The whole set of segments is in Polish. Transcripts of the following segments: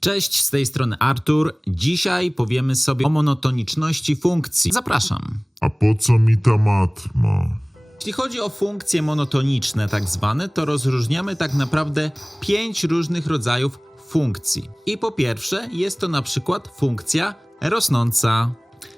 Cześć, z tej strony Artur. Dzisiaj powiemy sobie o monotoniczności funkcji. Zapraszam. A po co mi ta matma? Jeśli chodzi o funkcje monotoniczne, tak zwane, to rozróżniamy tak naprawdę pięć różnych rodzajów funkcji. I po pierwsze, jest to na przykład funkcja rosnąca.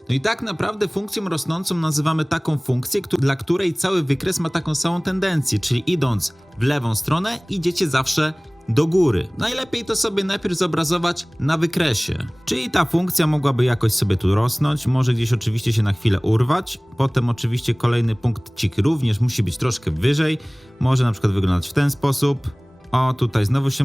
No i tak naprawdę funkcją rosnącą nazywamy taką funkcję, dla której cały wykres ma taką samą tendencję, czyli idąc w lewą stronę, idziecie zawsze do góry. Najlepiej to sobie najpierw zobrazować na wykresie. Czyli ta funkcja mogłaby jakoś sobie tu rosnąć, może gdzieś oczywiście się na chwilę urwać, potem oczywiście kolejny punkcik również musi być troszkę wyżej, może na przykład wyglądać w ten sposób. O, tutaj znowu się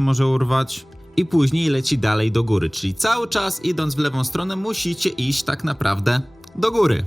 może urwać. I później leci dalej do góry, czyli cały czas idąc w lewą stronę musicie iść tak naprawdę do góry.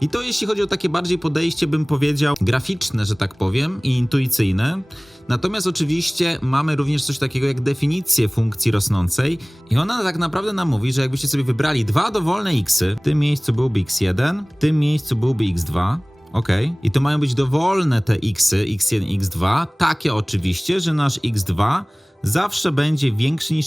I to jeśli chodzi o takie bardziej podejście, bym powiedział, graficzne, że tak powiem, i intuicyjne. Natomiast oczywiście mamy również coś takiego jak definicję funkcji rosnącej i ona tak naprawdę nam mówi, że jakbyście sobie wybrali dwa dowolne xy, w tym miejscu byłby x1, w tym miejscu byłby x2, ok, i to mają być dowolne te xy, x1, x2, takie oczywiście, że nasz x2 zawsze będzie większy niż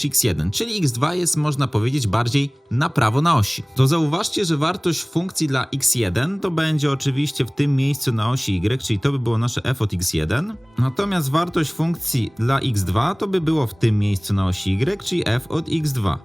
x1, czyli x2 jest, można powiedzieć, bardziej na prawo na osi. To zauważcie, że wartość funkcji dla x1 to będzie oczywiście w tym miejscu na osi y, czyli to by było nasze f od x1, natomiast wartość funkcji dla x2 to by było w tym miejscu na osi y, czyli f od x2.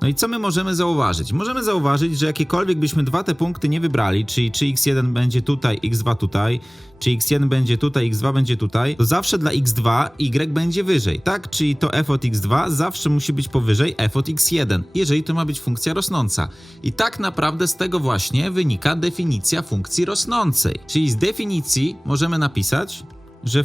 No i co my możemy zauważyć? Możemy zauważyć, że jakiekolwiek byśmy dwa te punkty nie wybrali, czyli czy x1 będzie tutaj, x2 tutaj, czy x1 będzie tutaj, x2 będzie tutaj, to zawsze dla x2 y będzie wyżej, tak? Czyli to f od x2 zawsze musi być powyżej f od x1, jeżeli to ma być funkcja rosnąca. I tak naprawdę z tego właśnie wynika definicja funkcji rosnącej. Czyli z definicji możemy napisać, że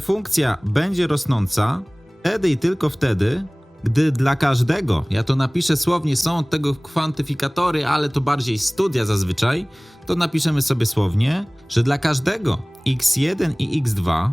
funkcja będzie rosnąca wtedy i tylko wtedy, gdy dla każdego, ja to napiszę słownie, są od tego kwantyfikatory, ale to bardziej studia zazwyczaj, to napiszemy sobie słownie, że dla każdego x1 i x2,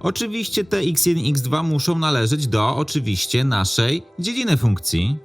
oczywiście te x1 i x2 muszą należeć do oczywiście naszej dziedziny funkcji.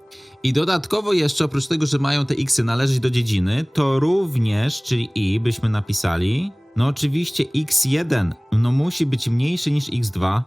I dodatkowo jeszcze oprócz tego, że mają te xy należeć do dziedziny, to również, czyli i byśmy napisali, no oczywiście x1 no musi być mniejszy niż x2,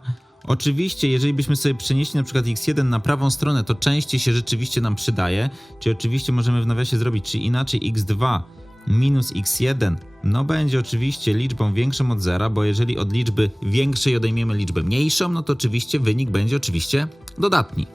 Oczywiście, jeżeli byśmy sobie przenieśli na przykład x1 na prawą stronę, to częściej się rzeczywiście nam przydaje, czyli oczywiście możemy w nawiasie zrobić, czy inaczej x2 minus x1, no będzie oczywiście liczbą większą od zera, bo jeżeli od liczby większej odejmiemy liczbę mniejszą, no to oczywiście wynik będzie oczywiście dodatni.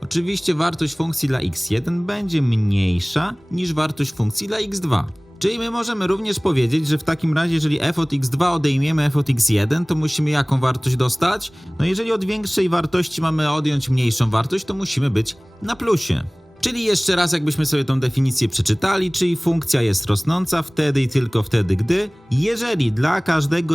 Oczywiście wartość funkcji dla x1 będzie mniejsza niż wartość funkcji dla x2. Czyli my możemy również powiedzieć, że w takim razie, jeżeli f od x2 odejmiemy f od x1, to musimy jaką wartość dostać? No jeżeli od większej wartości mamy odjąć mniejszą wartość, to musimy być na plusie. Czyli jeszcze raz, jakbyśmy sobie tą definicję przeczytali, czyli funkcja jest rosnąca wtedy i tylko wtedy, gdy, jeżeli dla każdego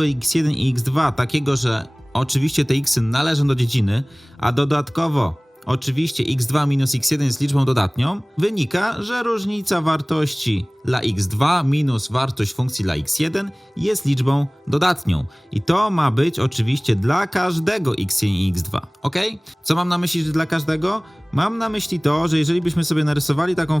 x1 i x2 takiego, że oczywiście te xy należą do dziedziny, a dodatkowo oczywiście x2 minus x1 jest liczbą dodatnią, wynika, że różnica wartości dla x2 minus wartość funkcji dla x1 jest liczbą dodatnią. I to ma być oczywiście dla każdego x1 i x2. Ok? Co mam na myśli, że dla każdego? Mam na myśli to, że jeżeli byśmy sobie narysowali taką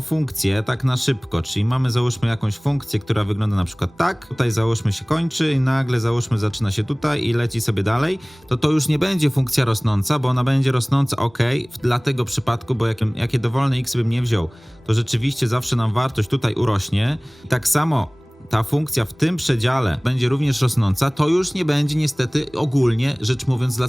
funkcję tak na szybko, czyli mamy załóżmy jakąś funkcję, która wygląda na przykład tak, tutaj załóżmy się kończy i nagle załóżmy zaczyna się tutaj i leci sobie dalej, to to już nie będzie funkcja rosnąca, bo ona będzie rosnąca ok, dla tego przypadku, bo jakie, jakie dowolne x bym nie wziął, to rzeczywiście zawsze nam wartość tutaj urośnie. Tak samo ta funkcja w tym przedziale będzie również rosnąca, to już nie będzie niestety ogólnie rzecz mówiąc dla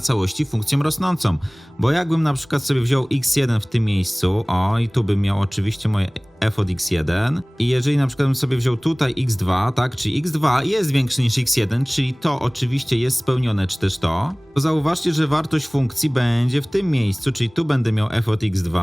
całości funkcją rosnącą. Bo jakbym na przykład sobie wziął x1 w tym miejscu, o i tu bym miał oczywiście moje f od x1 i jeżeli na przykład bym sobie wziął tutaj x2, tak, czyli x2 jest większy niż x1, czyli to oczywiście jest spełnione, czy też to, to zauważcie, że wartość funkcji będzie w tym miejscu, czyli tu będę miał f od x2,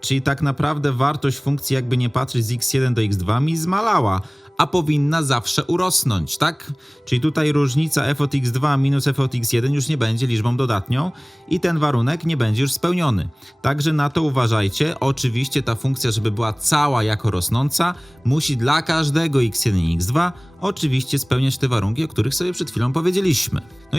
czyli tak naprawdę wartość funkcji jakby nie patrzeć z x1 do x2 mi zmalała, a powinna zawsze urosnąć, tak? Czyli tutaj różnica f od x2 minus f od x1 już nie będzie liczbą dodatnią i ten warunek nie będzie już spełniony. Także na to uważajcie. Oczywiście ta funkcja, żeby była cała jako rosnąca, musi dla każdego x1 i x2 oczywiście spełniać te warunki, o których sobie przed chwilą powiedzieliśmy. No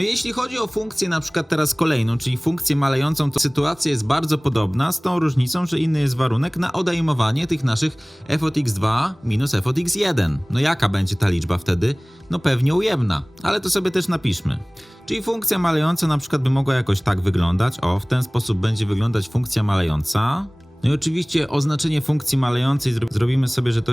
i jeśli chodzi o funkcję na przykład teraz kolejną, czyli funkcję malejącą, to sytuacja jest bardzo podobna z tą różnicą, że inny jest warunek na odejmowanie tych naszych f od x2 minus f od x1. No jaka będzie ta liczba wtedy? No pewnie ujemna, ale to sobie też napiszmy. Czyli funkcja malejąca na przykład by mogła jakoś tak wyglądać. O, w ten sposób będzie wyglądać funkcja malejąca. No i oczywiście oznaczenie funkcji malejącej zro- zrobimy sobie, że to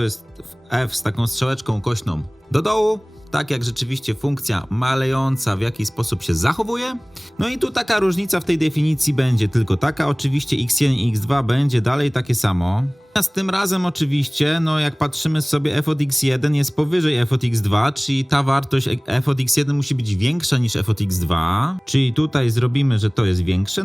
jest f z taką strzałeczką kośną. Do dołu, tak jak rzeczywiście funkcja malejąca w jaki sposób się zachowuje. No i tu taka różnica w tej definicji będzie tylko taka, oczywiście x1 i x2 będzie dalej takie samo. Natomiast tym razem oczywiście, no jak patrzymy sobie f od x1 jest powyżej f od x2, czyli ta wartość f od x1 musi być większa niż f od x2, czyli tutaj zrobimy, że to jest większe,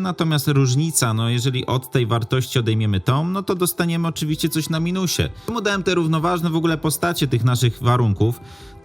natomiast różnica, no jeżeli od tej wartości odejmiemy tą, no to dostaniemy oczywiście coś na minusie. Czemu dałem te równoważne w ogóle postacie tych naszych warunków?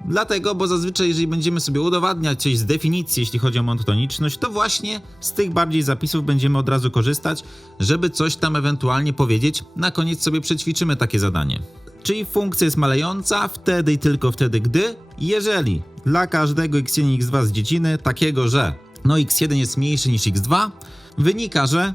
Dlatego, bo zazwyczaj, jeżeli będziemy sobie udowadniać coś z definicji, jeśli chodzi o monotoniczność, to właśnie z tych bardziej zapisów będziemy od razu korzystać, żeby coś tam ewentualnie powiedzieć. Na koniec sobie przećwiczymy takie zadanie. Czyli funkcja jest malejąca wtedy i tylko wtedy, gdy, jeżeli dla każdego x1 i x2 z dziedziny takiego, że no x1 jest mniejszy niż x2, wynika, że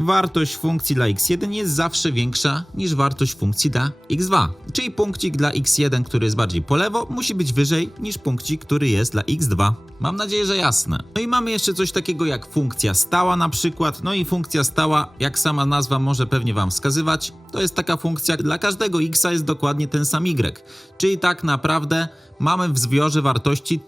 wartość funkcji dla x1 jest zawsze większa niż wartość funkcji dla x2. Czyli punkcik dla x1, który jest bardziej po lewo, musi być wyżej niż punkcik, który jest dla x2. Mam nadzieję, że jasne. No i mamy jeszcze coś takiego jak funkcja stała na przykład. No i funkcja stała, jak sama nazwa może pewnie wam wskazywać, to jest taka funkcja, dla każdego x jest dokładnie ten sam y. Czyli tak naprawdę mamy w zbiorze wartości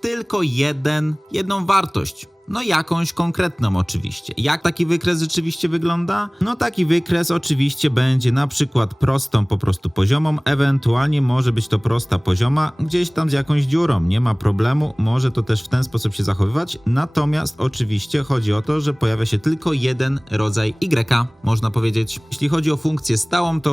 tylko jeden, jedną wartość. No jakąś konkretną oczywiście. Jak taki wykres rzeczywiście wygląda? No taki wykres oczywiście będzie na przykład prostą po prostu poziomą, ewentualnie może być to prosta pozioma gdzieś tam z jakąś dziurą, nie ma problemu, może to też w ten sposób się zachowywać, natomiast oczywiście chodzi o to, że pojawia się tylko jeden rodzaj y, można powiedzieć. Jeśli chodzi o funkcję stałą, to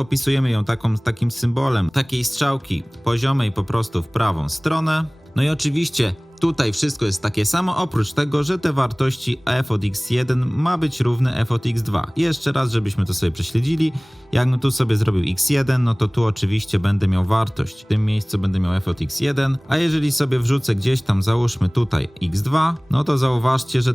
opisujemy ją taką, takim symbolem takiej strzałki poziomej po prostu w prawą stronę. No i oczywiście Tutaj wszystko jest takie samo, oprócz tego, że te wartości f od x1 ma być równe f od x2. Jeszcze raz, żebyśmy to sobie prześledzili. Jakbym tu sobie zrobił x1, no to tu oczywiście będę miał wartość. W tym miejscu będę miał f od x1, a jeżeli sobie wrzucę gdzieś tam, załóżmy tutaj x2, no to zauważcie, że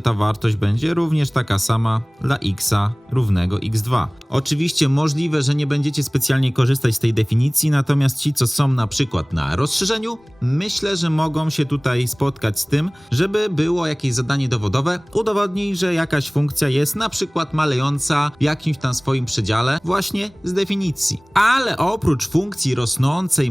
ta wartość będzie również taka sama dla xa równego x2. Oczywiście możliwe, że nie będziecie specjalnie korzystać z tej definicji, natomiast ci, co są na przykład na rozszerzeniu, myślę, że mogą się tutaj spotkać z tym, żeby było jakieś zadanie dowodowe, udowodnij, że jakaś funkcja jest na przykład malejąca w jakimś tam swoim przedziale właśnie z definicji. Ale oprócz funkcji rosnącej,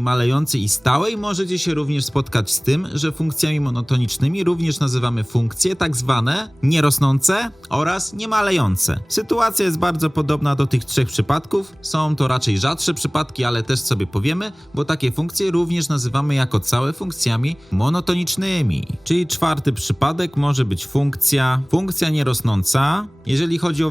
malejącej i stałej możecie się również spotkać z tym, że funkcjami monotonicznymi również nazywamy funkcje tak zwane nierosnące oraz niemalejące. Sytuacja jest bardzo podobna do tych trzech przypadków. Są to raczej rzadsze przypadki, ale też sobie powiemy, bo takie funkcje również nazywamy jako całe funkcjami monotonicznymi. Czyli czwarty przypadek może być funkcja, funkcja nierosnąca. Jeżeli chodzi o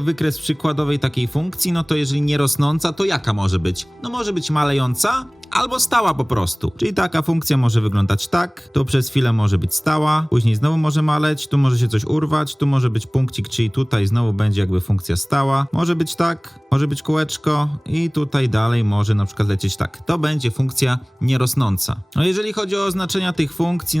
wykres przykładowej takiej funkcji, no to jeżeli nierosnąca, to jaka może być? No może być malejąca, albo stała po prostu. Czyli taka funkcja może wyglądać tak, to przez chwilę może być stała, później znowu może maleć, tu może się coś urwać, tu może być punkcik, czyli tutaj znowu będzie jakby funkcja stała. Może być tak, może być kółeczko i tutaj dalej może na przykład lecieć tak. To będzie funkcja nierosnąca. No jeżeli chodzi o oznaczenia tych funkcji,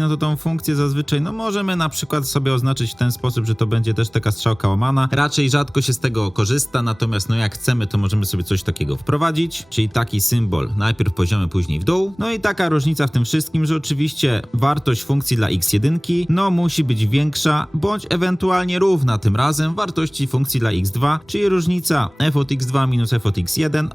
no to tą funkcję zazwyczaj, no możemy na przykład sobie oznaczyć w ten sposób, że to będzie też taka strzałka łamana. Raczej rzadko się z tego korzysta, natomiast no jak chcemy, to możemy sobie coś takiego wprowadzić, czyli taki symbol, najpierw poziomy, później w dół. No i taka różnica w tym wszystkim, że oczywiście wartość funkcji dla x1 no musi być większa, bądź ewentualnie równa tym razem wartości funkcji dla x2, czyli różnica f od x2 minus f od x1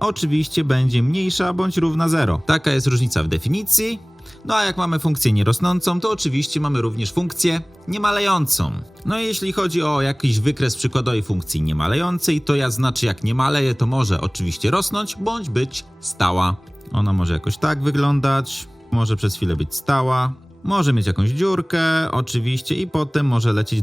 oczywiście będzie mniejsza bądź równa 0. Taka jest różnica w definicji. No a jak mamy funkcję nierosnącą, to oczywiście mamy również funkcję niemalejącą. No i jeśli chodzi o jakiś wykres przykładowej funkcji niemalejącej, to ja znaczy jak nie maleje, to może oczywiście rosnąć bądź być stała. Ona może jakoś tak wyglądać, może przez chwilę być stała, może mieć jakąś dziurkę, oczywiście, i potem może lecieć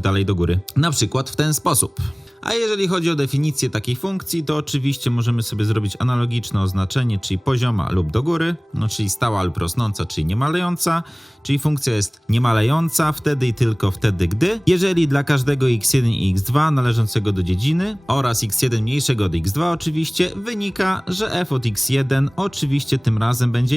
dalej do góry. Na przykład w ten sposób. A jeżeli chodzi o definicję takiej funkcji, to oczywiście możemy sobie zrobić analogiczne oznaczenie, czyli pozioma lub do góry, no czyli stała lub rosnąca, czyli niemalejąca, czyli funkcja jest niemalejąca wtedy i tylko wtedy, gdy, jeżeli dla każdego x1 i x2 należącego do dziedziny oraz x1 mniejszego od x2 oczywiście wynika, że f od x1 oczywiście tym razem będzie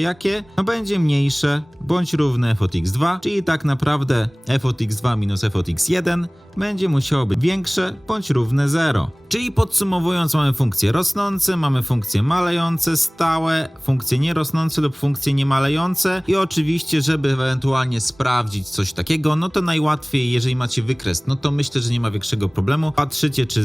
jakie? No będzie mniejsze bądź równe f od x2, czyli tak naprawdę f od x2 minus f od x1 będzie musiało być większe bądź równe 0. Czyli podsumowując, mamy funkcje rosnące, mamy funkcje malejące, stałe, funkcje nierosnące lub funkcje niemalejące i oczywiście, żeby ewentualnie sprawdzić coś takiego, no to najłatwiej, jeżeli macie wykres, no to myślę, że nie ma większego problemu. Patrzycie, czy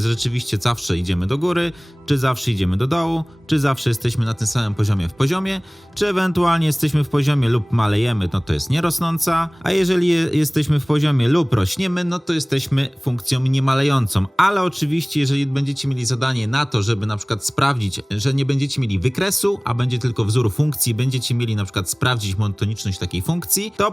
rzeczywiście zawsze idziemy do góry, czy zawsze idziemy do dołu, czy zawsze jesteśmy na tym samym poziomie w poziomie, czy ewentualnie jesteśmy w poziomie lub malejemy, no to jest nierosnąca, a jeżeli je- jesteśmy w poziomie lub rośniemy, no to jesteśmy funkcją niemalejącą. Ale oczywiście, jeżeli będziecie mieli zadanie na to, żeby na przykład sprawdzić, że nie będziecie mieli wykresu, a będzie tylko wzór funkcji, będziecie mieli na przykład sprawdzić monotoniczność takiej funkcji, to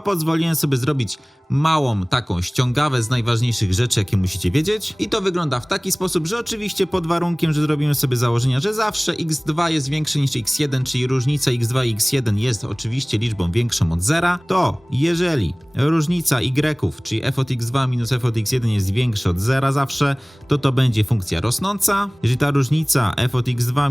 pozwoliłem sobie zrobić małą taką ściągawę z najważniejszych rzeczy, jakie musicie wiedzieć. I to wygląda w taki sposób, że oczywiście pod warunkiem, że zrobimy sobie założenia, że zawsze x2 jest większe niż x1, czyli różnica x2 i x1 jest oczywiście liczbą większą od zera, to jeżeli różnica y, czyli f od x2 minus f od x1 jest większa od zera zawsze, to to będzie funkcja rosnąca. Jeżeli ta różnica f od x2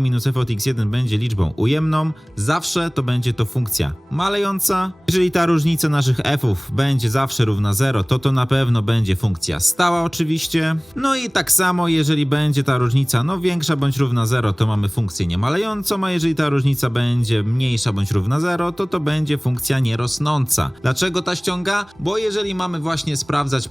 minus f od x1 będzie liczbą ujemną, zawsze to będzie to funkcja malejąca. Jeżeli ta różnica naszych f'ów będzie zawsze równa 0, to to na pewno będzie funkcja stała oczywiście. No i tak samo, jeżeli będzie ta różnica no większa bądź równa 0, to mamy funkcję niemalejącą, a jeżeli ta różnica będzie mniejsza bądź równa 0, to to będzie funkcja nierosnąca. Dlaczego ta ściąga? Bo jeżeli mamy właśnie sprawdzać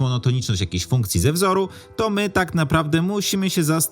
monotoniczność jakiejś funkcji ze wzoru, to my tak naprawdę musimy się zastanowić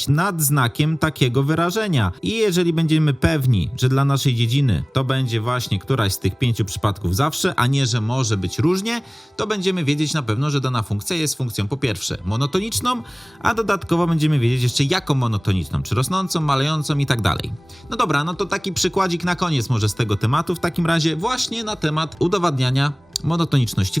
nad znakiem takiego wyrażenia. I jeżeli będziemy pewni, że dla naszej dziedziny to będzie właśnie któraś z tych pięciu przypadków zawsze, a nie, że może być różnie, to będziemy wiedzieć na pewno, że dana funkcja jest funkcją po pierwsze monotoniczną, a dodatkowo będziemy wiedzieć jeszcze jaką monotoniczną, czy rosnącą, malejącą i tak dalej. No dobra, no to taki przykładzik na koniec może z tego tematu, w takim razie właśnie na temat udowadniania monotoniczności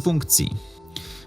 funkcji.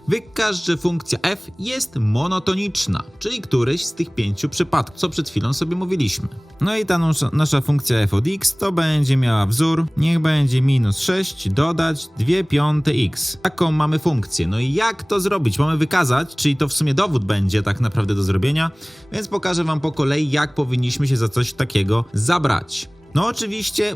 Wykaż, że funkcja f jest monotoniczna, czyli któryś z tych pięciu przypadków, co przed chwilą sobie mówiliśmy. No i ta nasza, nasza funkcja f od x to będzie miała wzór, niech będzie minus 6 dodać 2 piąte x. Taką mamy funkcję. No i jak to zrobić? Mamy wykazać, czyli to w sumie dowód będzie tak naprawdę do zrobienia, więc pokażę wam po kolei, jak powinniśmy się za coś takiego zabrać. No oczywiście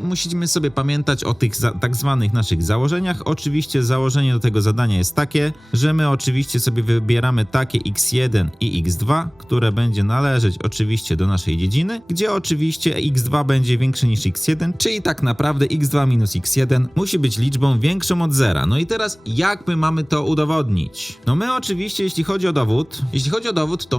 musimy sobie pamiętać o tych tak zwanych naszych założeniach. Oczywiście założenie do tego zadania jest takie, że my oczywiście sobie wybieramy takie x1 i x2, które będzie należeć oczywiście do naszej dziedziny, gdzie oczywiście x2 będzie większe niż x1, czyli tak naprawdę x2 minus x1 musi być liczbą większą od zera. No i teraz jak my mamy to udowodnić? No my oczywiście jeśli chodzi o dowód, jeśli chodzi o dowód, to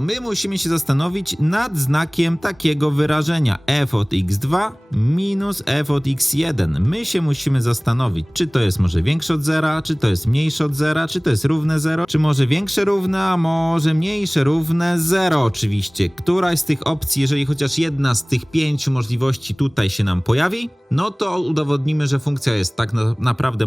my musimy się zastanowić nad znakiem takiego wyrażenia f od x2 minus f od x1. My się musimy zastanowić, czy to jest może większe od zera, czy to jest mniejsze od zera, czy to jest równe 0, czy może większe równe, a może mniejsze równe 0 oczywiście. Któraś z tych opcji, jeżeli chociaż jedna z tych pięciu możliwości tutaj się nam pojawi, no to udowodnimy, że funkcja jest tak na, naprawdę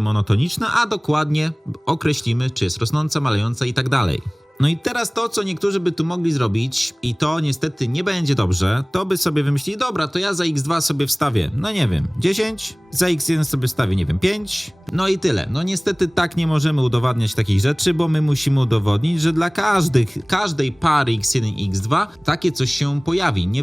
monotoniczna, a dokładnie określimy, czy jest rosnąca, malejąca i tak dalej. No i teraz to, co niektórzy by tu mogli zrobić, i to niestety nie będzie dobrze, to by sobie wymyślili, dobra, to ja za x2 sobie wstawię, no nie wiem, 10, za x1 sobie wstawię, nie wiem, 5, no i tyle. No niestety tak nie możemy udowadniać takich rzeczy, bo my musimy udowodnić, że dla każdych, każdej pary x1 i x2 takie coś się pojawi. Nie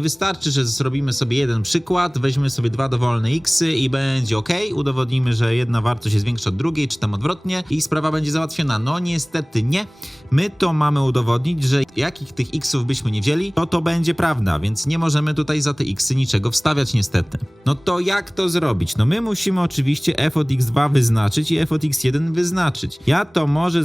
wystarczy, że zrobimy sobie jeden przykład, weźmy sobie dwa dowolne xy i będzie ok, udowodnimy, że jedna wartość jest większa od drugiej, czy tam odwrotnie i sprawa będzie załatwiona. No niestety nie. My to mamy udowodnić, że jakich tych xów byśmy nie wzięli, to to będzie prawda, więc nie możemy tutaj za te xy niczego wstawiać niestety. No to jak to zrobić? No my musimy oczywiście f od x2 wyznaczyć i f od x1 wyznaczyć. Ja to może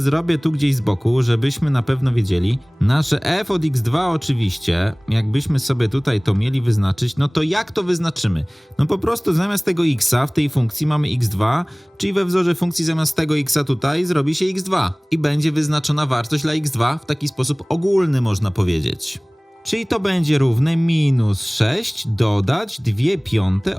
zrobię tu gdzieś z boku, żebyśmy na pewno wiedzieli. Nasze f od x2 oczywiście, jakbyśmy sobie tutaj to mieli wyznaczyć, no to jak to wyznaczymy? No po prostu zamiast tego xa w tej funkcji mamy x2, czyli we wzorze funkcji zamiast tego xa tutaj zrobi się x2 i będzie wyznaczona wartość dla x2 w taki sposób ogólny można powiedzieć. Czyli to będzie równe minus 6 dodać 2 piąte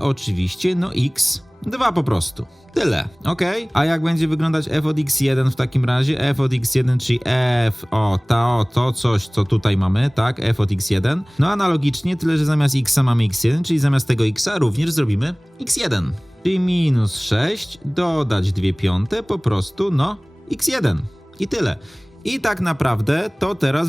oczywiście no x 2 po prostu. Tyle, ok? A jak będzie wyglądać f od x1 w takim razie? f od x1, czyli f, o, ta, o, to coś, co tutaj mamy, tak? f od x1. No analogicznie, tyle, że zamiast x mamy x1, czyli zamiast tego x również zrobimy x1. Czyli minus 6 dodać 2 piąte po prostu, no, x1. I tyle. I tak naprawdę to teraz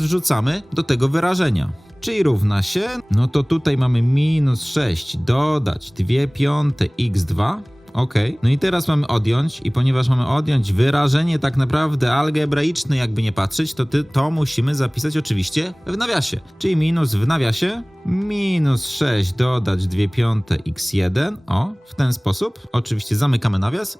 wrzucamy do tego wyrażenia. Czyli równa się, no to tutaj mamy minus 6 dodać 2 piąte x2. Okej. No i teraz mamy odjąć i ponieważ mamy odjąć wyrażenie tak naprawdę algebraiczne, jakby nie patrzeć, to ty, to musimy zapisać oczywiście w nawiasie. Czyli minus w nawiasie, minus 6 dodać 2 piąte x1, o, w ten sposób. Oczywiście zamykamy nawias,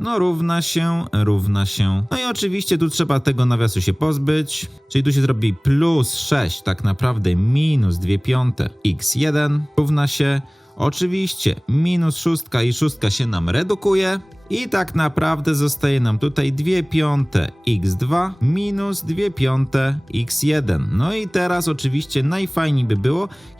no równa się, równa się. No i oczywiście tu trzeba tego nawiasu się pozbyć, czyli tu się zrobi plus 6 tak naprawdę minus 2 piąte x1 równa się Oczywiście minus szóstka i szóstka się nam redukuje i tak naprawdę zostaje nam tutaj 2 piąte x2 minus 2 piąte x1. No i teraz oczywiście najfajniej by było,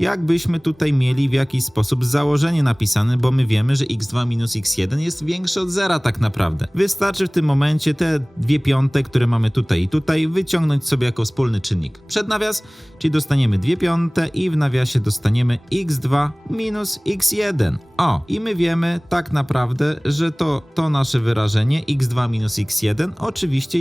jakbyśmy tutaj mieli w jakiś sposób założenie napisane, bo my wiemy, że x2 minus x1 jest większe od zera tak naprawdę. Wystarczy w tym momencie te 2 piąte, które mamy tutaj i tutaj, wyciągnąć sobie jako wspólny czynnik przed nawias, czyli dostaniemy 2 piąte i w nawiasie dostaniemy x2 minus x1. O, i my wiemy tak naprawdę, że to, to nasze wyrażenie x2 minus x1 oczywiście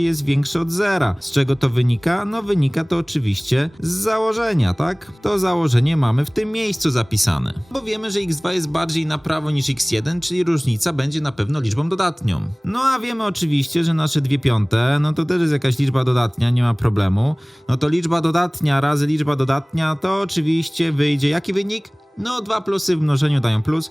jest większe od zera. Z czego to wynika? No wynika to oczywiście z założenia, tak? To założenie mamy w tym miejscu zapisane. Bo wiemy, że x2 jest bardziej na prawo niż x1, czyli różnica będzie na pewno liczbą dodatnią. No a wiemy oczywiście, że nasze dwie piąte, no to też jest jakaś liczba dodatnia, nie ma problemu. No to liczba dodatnia razy liczba dodatnia to oczywiście wyjdzie jaki wynik? No, dwa plusy w mnożeniu dają plus,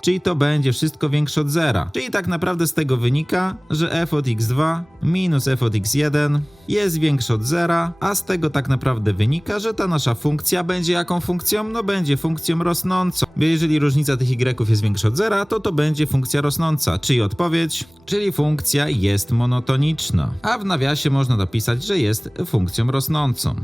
czyli to będzie wszystko większe od zera. Czyli tak naprawdę z tego wynika, że f od x2 minus f od x1 jest większe od zera, a z tego tak naprawdę wynika, że ta nasza funkcja będzie jaką funkcją? No będzie funkcją rosnącą. Bo jeżeli różnica tych y jest większa od zera, to to będzie funkcja rosnąca, czyli odpowiedź, czyli funkcja jest monotoniczna. A w nawiasie można dopisać, że jest funkcją rosnącą.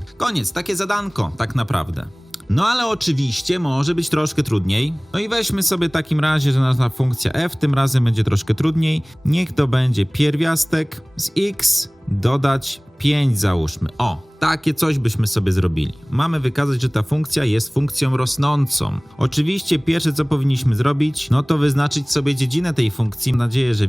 Koniec, takie zadanko tak naprawdę. No ale oczywiście może być troszkę trudniej. No i weźmy sobie w takim razie, że nasza funkcja f tym razem będzie troszkę trudniej. Niech to będzie pierwiastek z x dodać 5 załóżmy. O, takie coś byśmy sobie zrobili. Mamy wykazać, że ta funkcja jest funkcją rosnącą. Oczywiście pierwsze co powinniśmy zrobić, no to wyznaczyć sobie dziedzinę tej funkcji. Mam nadzieję, że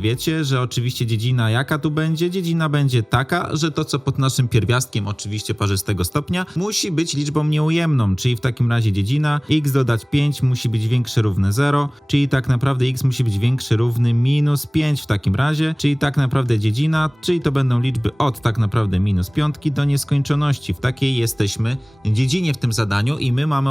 wiecie, że oczywiście dziedzina jaka tu będzie? Dziedzina będzie taka, że to co pod naszym pierwiastkiem oczywiście parzystego stopnia musi być liczbą nieujemną, czyli w takim razie dziedzina x dodać 5 musi być większe równe 0, czyli tak naprawdę x musi być większy równy minus 5 w takim razie, czyli tak naprawdę dziedzina, czyli to będą liczby od tak naprawdę minus piątki do nieskończoności. W takiej jesteśmy dziedzinie w tym zadaniu i my mamy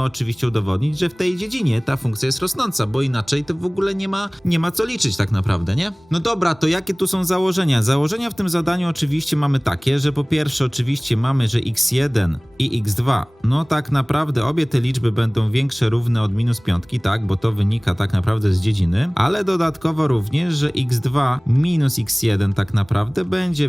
oczywiście udowodnić, że w tej dziedzinie ta funkcja jest rosnąca, bo inaczej to w ogóle nie ma, nie ma co liczyć tak naprawdę, nie? No dobra, to jakie tu są założenia? Założenia w tym zadaniu oczywiście mamy takie, że po pierwsze oczywiście mamy, że x1 i x2, no tak naprawdę obie te liczby będą większe równe od minus piątki, tak, bo to wynika tak naprawdę z dziedziny, ale dodatkowo również, że x2 minus x1 tak naprawdę będzie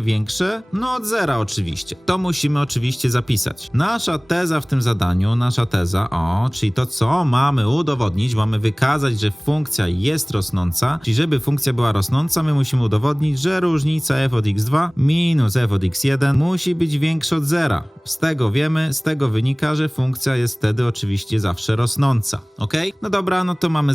większe, no od zera oczywiście. To musimy oczywiście zapisać. Nasza teza w tym zadaniu, nasza teza, o, czyli to co mamy udowodnić, mamy wykazać, że funkcja jest rosnąca, czyli żeby funkcja była rosnąca, my musimy udowodnić, że różnica f od x2 minus f od x1 musi być większa od zera. Z tego wiemy, z tego wynika, że funkcja jest wtedy oczywiście zawsze rosnąca. Ok? No dobra, no to mamy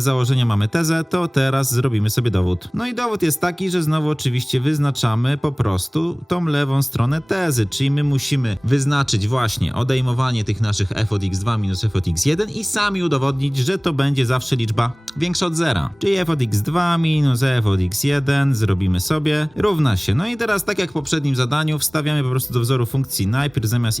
założenie, mamy tezę, to teraz zrobimy sobie dowód. No i dowód jest taki, że znowu oczywiście wyznaczamy po prostu tą lewą stronę tezy, czyli my musimy wyznaczyć właśnie odejmowanie tych naszych f od x2 minus f od x1 i sami udowodnić, że to będzie zawsze liczba większa od zera. Czyli f od x2 minus f od x1 zrobimy sobie równa się. No i teraz tak jak w poprzednim zadaniu wstawiamy po prostu do wzoru funkcji najpierw zamiast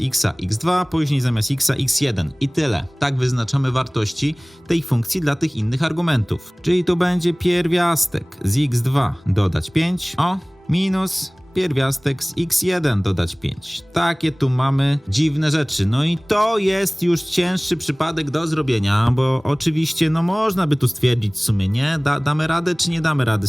x x2, później zamiast x x1 i tyle. Tak wyznaczamy wartości tej funkcji dla tych innych argumentów. Czyli tu będzie pierwiastek z x2 dodać 5, o, minus pierwiastek z x1 dodać 5. Takie tu mamy dziwne rzeczy. No i to jest już cięższy przypadek do zrobienia, bo oczywiście no można by tu stwierdzić w sumie, nie? Da, damy radę czy nie damy rady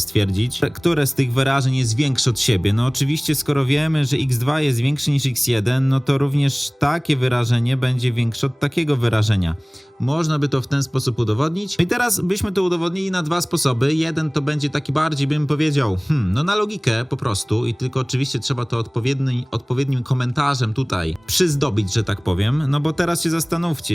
stwierdzić, które z tych wyrażeń jest większe od siebie. No oczywiście skoro wiemy, że x2 jest większy niż x1, no to również takie wyrażenie będzie większe od takiego wyrażenia. Można by to w ten sposób udowodnić. No I teraz byśmy to udowodnili na dwa sposoby. Jeden to będzie taki bardziej, bym powiedział, hmm, no na logikę po prostu i tylko oczywiście trzeba to odpowiedni, odpowiednim komentarzem tutaj przyzdobić, że tak powiem. No bo teraz się zastanówcie,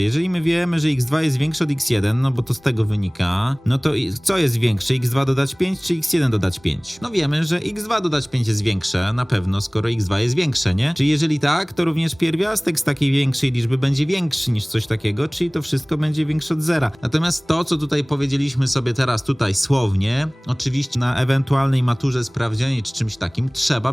jeżeli my wiemy, że x2 jest większe od x1, no bo to z tego wynika, no to co jest większe, x2 dodać 5 czy x1 dodać 5? No wiemy, że x2 dodać 5 jest większe, na pewno, skoro x2 jest większe, nie? Czyli jeżeli tak, to również pierwiastek z takiej większej liczby będzie większy niż coś takiego, czyli to wszystko będzie większe od zera. Natomiast to, co tutaj powiedzieliśmy sobie teraz tutaj słownie, oczywiście na ewentualnej maturze sprawdzionej czy czymś takim, trzeba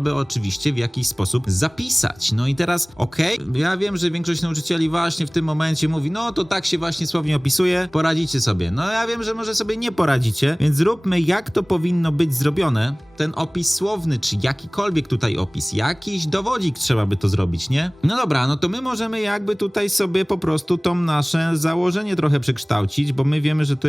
by oczywiście w jakiś sposób zapisać. No i teraz, okej, ja wiem, że większość nauczycieli właśnie w tym momencie mówi, no to tak się właśnie słownie opisuje, poradzicie sobie. No ja wiem, że może sobie nie poradzicie, więc zróbmy jak to powinno być zrobione, ten opis słowny, czy jakikolwiek tutaj opis, jakiś dowodzik trzeba by to zrobić, nie? No dobra, no to my możemy jakby tutaj sobie po prostu to nasze założenie trochę przekształcić, bo my wiemy, że to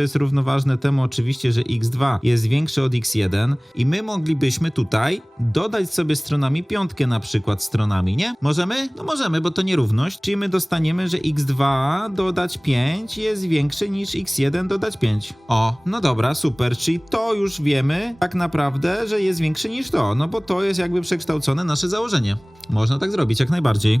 jest równoważne temu oczywiście, że x2 jest większe od x1 i my moglibyśmy tutaj dodać sobie stronami piątkę na przykład stronami, nie? Możemy? No możemy, bo to nierówność, czyli my dostaniemy, że x2 dodać 5 jest większe niż x1 dodać 5. O, no dobra, super, czyli to już wiemy tak naprawdę, że jest większe niż to, no bo to jest jakby przekształcone nasze założenie. Można tak zrobić, jak najbardziej.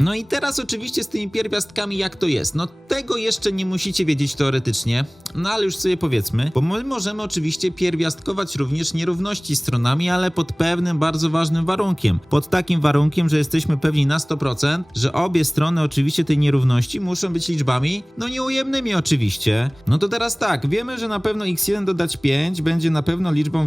No i teraz oczywiście z tymi pierwiastkami jak to jest? No tego jeszcze nie musicie wiedzieć teoretycznie, no ale już sobie powiedzmy, bo my możemy oczywiście pierwiastkować również nierówności stronami, ale pod pewnym bardzo ważnym warunkiem. Pod takim warunkiem, że jesteśmy pewni na 100%, że obie strony oczywiście tej nierówności muszą być liczbami, no nieujemnymi oczywiście. No to teraz tak, wiemy, że na pewno x1 dodać 5 będzie na pewno liczbą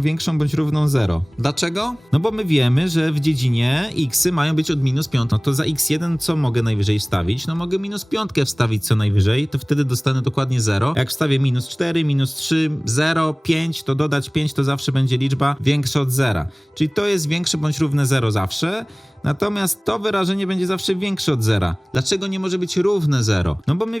większą bądź równą 0. Dlaczego? No bo my wiemy, że w dziedzinie xy mają być od minus 5. No to za x1 co mogę najwyżej wstawić? No mogę minus 5 wstawić co najwyżej, to wtedy dostanę dokładnie 0. Jak wstawię minus 4, minus 3, 0, 5, to dodać 5 to zawsze będzie liczba większa od 0. Czyli to jest większe bądź równe 0 zawsze. Natomiast to wyrażenie będzie zawsze większe od zera. Dlaczego nie może być równe 0? No bo my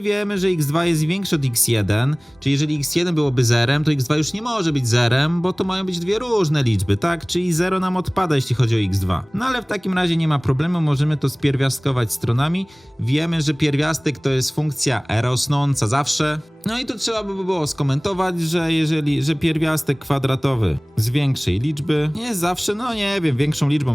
wiemy, że x2 jest większe od x1, czyli jeżeli x1 byłoby zerem, to x2 już nie może być zerem, bo to mają być dwie różne liczby, tak? Czyli 0 nam odpada, jeśli chodzi o x2. No ale w takim razie nie ma problemu, możemy to spierwiastkować stronami. Wiemy, że pierwiastek to jest funkcja rosnąca zawsze. No i tu trzeba by było skomentować, że jeżeli, że pierwiastek kwadratowy z większej liczby jest zawsze, no nie wiem, większą liczbą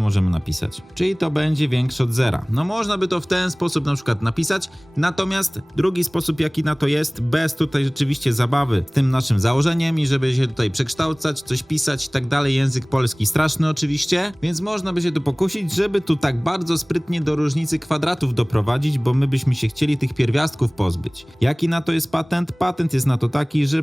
możemy napisać. Czyli to będzie większe od zera. No można by to w ten sposób na przykład napisać, natomiast drugi sposób jaki na to jest, bez tutaj rzeczywiście zabawy z tym naszym założeniem i żeby się tutaj przekształcać, coś pisać i tak dalej, język polski straszny oczywiście, więc można by się tu pokusić, żeby tu tak bardzo sprytnie do różnicy kwadratów doprowadzić, bo my byśmy się chcieli tych pierwiastków pozbyć. Jaki na to jest patent? Patent jest na to taki, że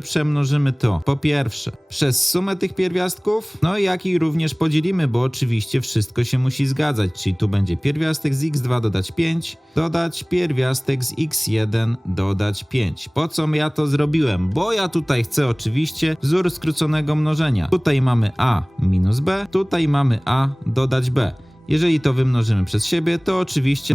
przemnożymy to po pierwsze przez sumę tych pierwiastków, no i jak i również podzielimy, bo oczywiście wszystko się musi zgadzać, czyli tu będzie pierwiastek z x2 dodać 5, dodać pierwiastek z x1 dodać 5. Po co ja to zrobiłem? Bo ja tutaj chcę oczywiście wzór skróconego mnożenia. Tutaj mamy a minus b, tutaj mamy a dodać b. Jeżeli to wymnożymy przez siebie, to oczywiście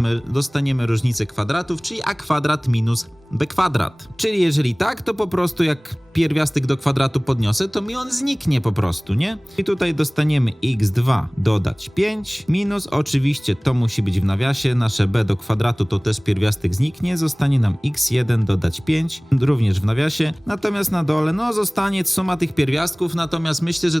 my dostaniemy różnicę kwadratów, czyli a kwadrat minus b kwadrat. Czyli jeżeli tak, to po prostu jak pierwiastek do kwadratu podniosę, to mi on zniknie po prostu, nie? I tutaj dostaniemy x2 dodać 5 minus oczywiście to musi być w nawiasie, nasze b do kwadratu to też pierwiastek zniknie, zostanie nam x1 dodać 5 również w nawiasie, natomiast na dole no zostanie suma tych pierwiastków, natomiast myślę, że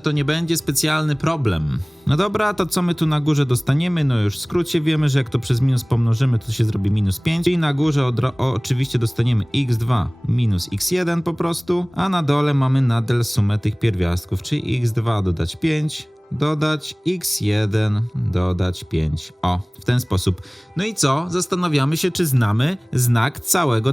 to nie będzie specjalny problem. No dobra, to co my tu na górze dostaniemy? No już w skrócie wiemy, że jak to przez minus pomnożymy, to się zrobi minus 5 i na górze oczywiście dostaniemy x2 minus x1 po prostu, a na dole mamy nadal sumę tych pierwiastków, czyli x2 dodać 5, dodać x1, dodać 5. O, w ten sposób. No i co? Zastanawiamy się, czy znamy znak całego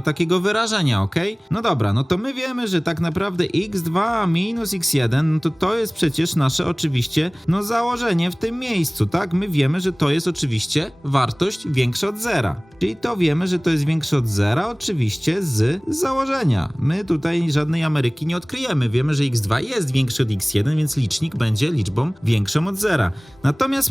takiego wyrażenia, ok? No dobra, no to my wiemy, że tak naprawdę x2 minus x1, no to to jest przecież nasze oczywiście, no założenie w tym miejscu, tak? My wiemy, że to jest oczywiście wartość większa od zera. Czyli to wiemy, że to jest większe od zera, oczywiście z założenia. My tutaj żadnej Ameryki nie odkryjemy. Wiemy, że x2 jest większy od x1, więc licznik będzie liczbą większą od zera. Natomiast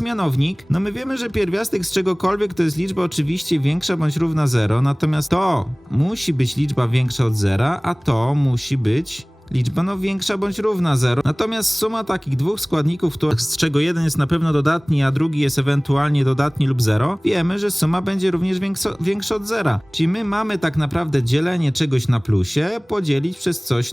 mianownik, no my wiemy, że pierwiastek z czegokolwiek to jest liczba oczywiście większa bądź równa 0, natomiast to musi być liczba większa od zera, a to musi być liczba no większa bądź równa 0. Natomiast suma takich dwóch składników, z czego jeden jest na pewno dodatni, a drugi jest ewentualnie dodatni lub 0, wiemy, że suma będzie również większa od zera. Czyli my mamy tak naprawdę dzielenie czegoś na plusie podzielić przez coś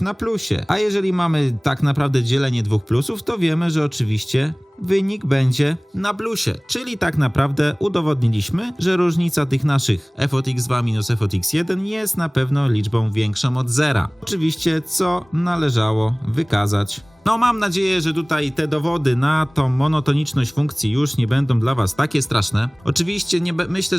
na plusie. A jeżeli mamy tak naprawdę dzielenie dwóch plusów, to wiemy, że oczywiście wynik będzie na plusie. Czyli tak naprawdę udowodniliśmy, że różnica tych naszych f od x2 minus f od x1 jest na pewno liczbą większą od zera. Oczywiście, co należało wykazać. No mam nadzieję, że tutaj te dowody na tą monotoniczność funkcji już nie będą dla was takie straszne. Oczywiście nie myślę,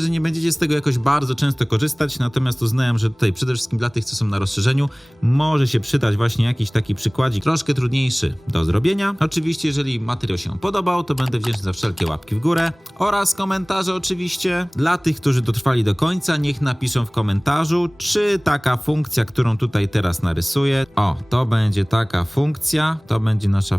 że nie będziecie z tego jakoś bardzo często korzystać, natomiast uznałem, że tutaj przede wszystkim dla tych, co są na rozszerzeniu, może się przydać właśnie jakiś taki przykładzik troszkę trudniejszy do zrobienia. Oczywiście, jeżeli materiał się podobał, to będę wdzięczny za wszelkie łapki w górę oraz komentarze oczywiście. Dla tych, którzy dotrwali do końca, niech napiszą w komentarzu, czy taka funkcja, którą tutaj teraz narysuję, o, to będzie taka funkcja, to będzie nasza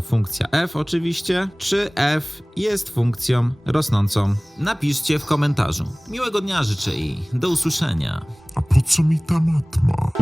funkcja f oczywiście, czy f jest funkcją rosnącą. Napiszcie w komentarzu. Miłego dnia życzę i do usłyszenia. A po co mi ta matma?